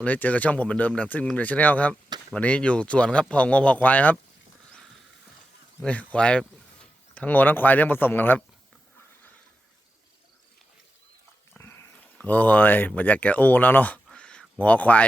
วันนี้เจอกับช่องผมเหมือนเดิมดังซิ่งในชาแนลครับ วันนี้อยู่สวนครับพองอพอควายครับนี่ควายทั้งงอทั้งควายเลี้ยงผสมกันครับ โอ้ยมาจากแกะอู้แล้วเนาะงอควาย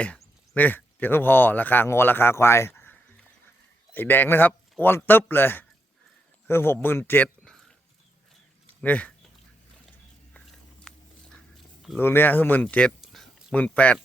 นี่เพียงพอราคางอราคาควายไอ้แดงนะครับอ้วนตึ๊บเลยคือผมหมื่นเจ็ดนี่รุ่นเนี้ยคือหมื่นเจ็ดหมื่นแปด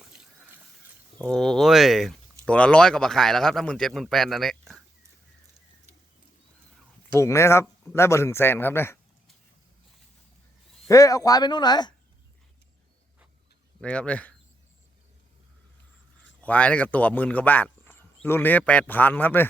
โอ้ย ตัวละร้อยก็มาขายแล้วครับถ้าหมื่นเจ็ดหมื่นแปดอันนี้ฝูงเนี่ยครับ ได้บ่ถึงแสนครับเนี่ยเฮ้ยเอาควายไปนู่นไหนอยนี่ครับนี่ควายนี่ก็ตัวหมื่นกว่าบาท รุ่นนี้แปดพันครับเนี่ย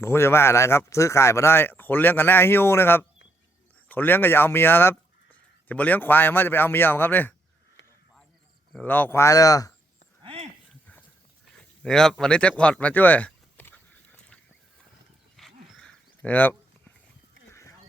ผมจะว่าอะไรครับ ซื้อขายมาได้ คนเลี้ยงกันแน่หิ้วนะครับ คนเลี้ยงก็อย่าเอาเมียครับ จะมาเลี้ยงควายมาจะไปเอาเมียครับเนี่ย รอควายเลยนี่ครับ วันนี้แจ็คพอตมาช่วยนี่ครับ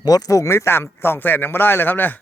หมดฝูงนี่ตามสองแสนยังไม่ได้เลยครับเนี่ย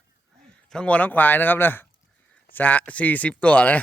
ทั้งวัวทั้งควายนะครับเนี่ยสะสี่สิบตัวนะ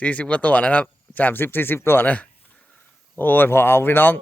สี่สิบกว่าตัวนะครับสามสิบสี่สิบตัวนะโอ้ยพอเอาพี่น้อง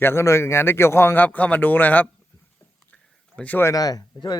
อยากให้หน่วยงานที่เกี่ยวข้องครับ เข้ามาดูหน่อยครับมาช่วยหน่อยมาช่วย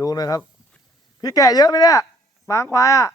ดูหน่อยครับ พี่แกะเยอะไหมเนี่ยฟางควายอะ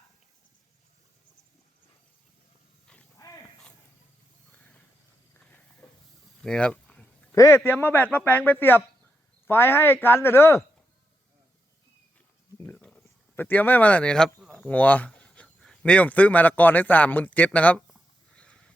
นี่ครับพี่เตรียมมาแบตมาแปลงไปเสียบ ไฟให้กันเถอะเด้อไปเตรียมไว้มาแล้วนี่ครับงัวนี่ผมซื้อมาตะกอนได้สามหมื่นเจ็ดนะครับ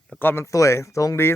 ตะกอนมันสวย ทรงดี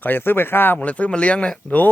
เขาจะซื้อไปฆ่าผมเลยซื้อมาเลี้ยงเนี่ยดู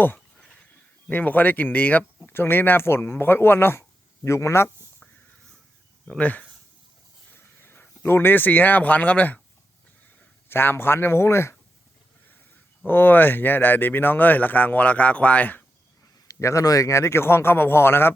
นี่ไม่ค่อยได้กลิ่นดีครับ ช่วงนี้หน้าฝนไม่ค่อยอ้วนเนาะยุงมันนักนี่ลูกนี้สี่ห้าพันครับเนี่ยสามพันเนี่ยโมโหเลย โอ้ยแย่ได้ดีพี่น้องเอ้ยราคางอราคาควายอย่ากให้หน่วยงานที่เกี่ยวข้องเข้ามาพอนะครับ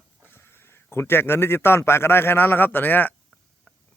คุณแจกเงินดิจิตอลไปก็ได้แค่นั้นแล้วครับตอนเนี้ย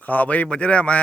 ขอไปมันจะได้มา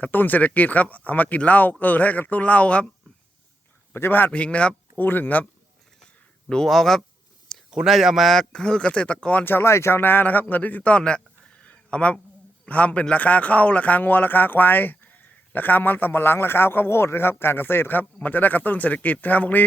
กระตุ้นเศรษฐกิจครับเอามากินเหล้าเออให้กระตุ้นเหล้าครับมันจะพลาดพิงนะครับพูดถึงครับ ดูเอาครับ คุณน่าจะเอามาให้เกษตรกรชาวไร่ชาวนานะครับ เงินดิจิตอลเนี่ยเอามาทำเป็นราคาเข้าราคางัวราคาควาย ราคามันสำปะหลังราคาข้าวโพดนะครับ การเกษตรครับ มันจะได้กระตุ้นเศรษฐกิจถ้าพวกนี้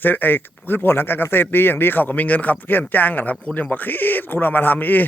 เศรษไอ้พืชผลทางการเกษตรดีอย่างดีเขาก็มีเงินครับเขียนจ้างกันครับ คุณยังบอกคิดคุณเอามาทำอี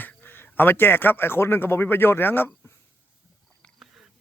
เอามาแจกครับไอ้คนหนึ่งก็บอกมีประโยชน์อย่างครับ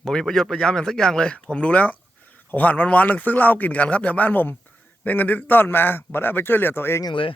บอกมีประโยชน์ประยามอย่างสักอย่างเลย ผมดูแล้วผมหันวันวันหนึ่งซื้อเหล้ากินกันครับแถวบ้านผมได้เงินดิจิตอลมามาได้ไปช่วยเหลือตัวเองอย่างเลย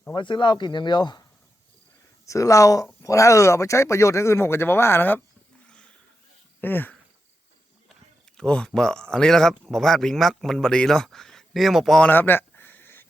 เอาไว้ซื้อเหล้ากินอย่างเดียว ซื้อเหล้าเพราะถ้าเออเอาไปใช้ประโยชน์อย่างอื่นผมก็จะมาว่านะครับ นี่โอ้บอันนี้แล้วครับบ่พลาดพิงมักมันบดีเนาะนี่ยังบ่ปอนะครับ เนี่ย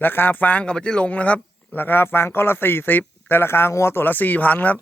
ราคาฟางกับมันจะลงนะครับ ราคาฟางก็ละสี่สิบแต่ราคางัวตัวละสี่พันครับ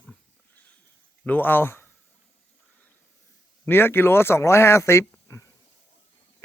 ดูเอา เนื้อกิโลสองร้อยห้าสิบ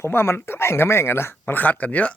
ผมว่ามันถ้าแม่งถ้าแม่งอะนะมันคัดกันเยอะ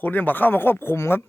คุณยังบอกเข้ามาควบคุมครับ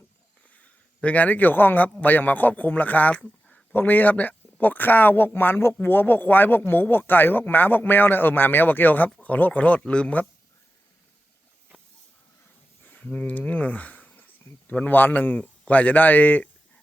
โดยงานที่เกี่ยวข้องครับบอย่างมาควบคุมราคา พวกนี้ครับเนี่ย พวกข้าวพวกมันพวกวัวพวกควายพวกหมูพวกไก่พวกหมาพวกแมวเนี่ยเออหมาแมวบาเกลครับขอโทษขอโทษลืมครับวันวันหนึ่งกว่าจะได้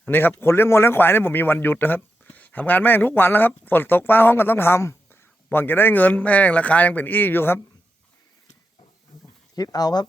อันนี้ครับ คนเลี้ยงงูเลี้ยงควายเนี่ยผมมีวันหยุดนะครับทำงานแม่งทุกวันแล้วครับฝนตกฟ้าห้องก็ต้องทำหวังจะได้เงินแม่งราคายังเป็นอี้อยู่ครับ คิดเอาครับ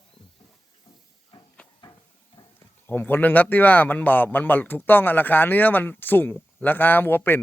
ผมคนหนึ่งครับที่ว่ามันบอกมันบอกถูกต้องอะราคาเนื้อมันสูง ราคาวัวเป็น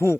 ถูก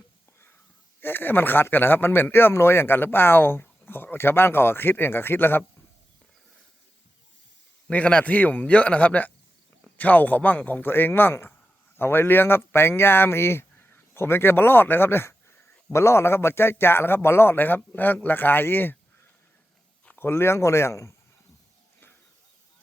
เอ๊ะมันขัดกันนะครับ มันเหมือนเอื้อมน่วยอย่างกันหรือเปล่าชาวบ้านก็คิดอย่างกับคิดแล้วครับ นี่ขนาดที่ผมเยอะนะครับ เนี่ย เช่าเขาบ้างของตัวเองบ้างเอาไว้เลี้ยงครับ แปลงหญ้ามี ผมเป็นแกบอลอดเลยครับเนี่ยบอลอดแล้วครับบัดใจจะแล้วครับบอลอดเลยครับแล้วราคาอีคนเลี้ยงคนเลี้ยง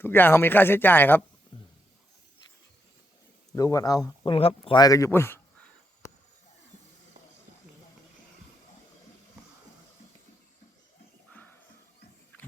ทุกอย่างเขามีค่าใช้จ่ายครับ ดูกันเอาปุ่นครับควายก็อยู่ปุ่น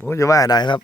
ผมจะว่าได้ครับ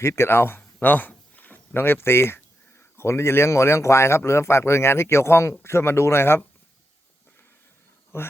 คิดกันเอาเนาะน้องเอฟซีคนที่จะเลี้ยงงัวเลี้ยงควายครับหรือฝากหน่วยงานที่เกี่ยวข้องช่วยมาดูหน่อยครับ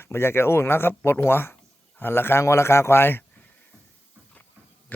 ไม่อยากแกอู้อีกแล้วครับปวดหัวหันราคางอราคาควาย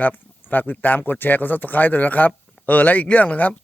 ครับฝากติดตามกดแชร์กดซับสไครต์ด้วยนะครับ เออและอีกเรื่องหนึงครับ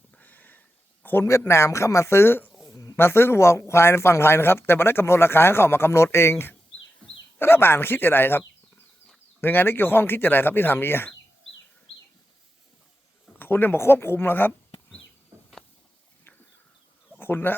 คนเวียดนามเข้ามาซื้อ มาซื้อวัวควายในฝั่งไทยนะครับ แต่ไม่ได้กำหนดราคาให้เขามากำหนดเองรัฐบาลคิดจะไรครับ น่วยงานที่เกี่ยวข้องคิดจะไรครับที่ทำนี้อะคุณเนี่ยมาควบคุมนะครับ คุณนะ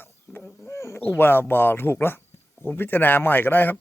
อุบาบอถูกเนอะคุณพิจารณาใหม่ก็ได้ครับ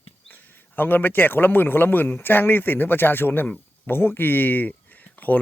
เอาเงินไปแจกคนละหมื่นคนละหมื่นแจ้งหนี้สินให้ประชาชนเนี่ยบอกว่ากี่คน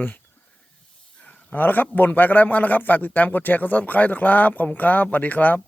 เอาละครับบ่นไปก็ได้มากนะครับ ฝากติดตามกดแชร์กดซับสไครต์นะครับ ขอบคุณครับสวัสดีครับ